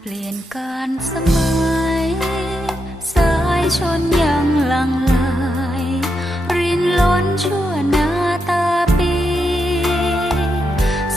เปลี่ยนการสมัย สายชนยังหลังไหลรินล้นชั่วหนาตาปี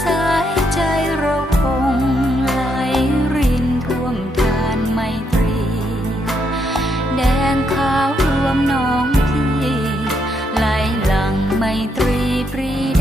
สายใจเราคงไหลรินท่วมทานไมตรี แดงขาวรวมน้องพี่ไหลหลังไมตรีปรีด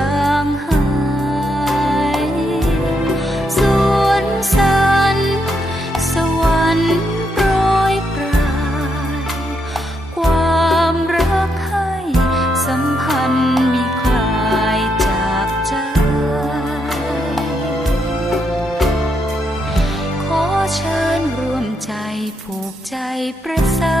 ผูกใจประสา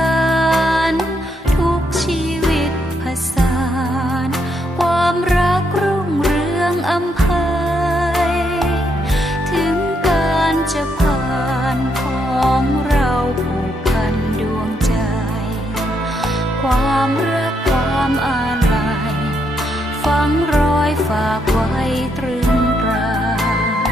นทุกชีวิต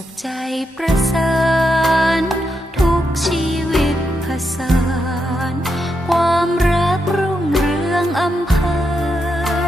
ผูกใจประสาน ทุกชีวิตผสาน ความรักรุ่งเรืองอำไพ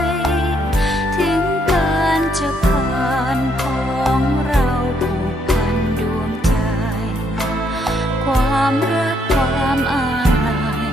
ยถึงการจะผ่านของเราผูกพันดวงใจ ความรักความอาลัย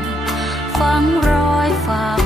ฝังรอยฝ่า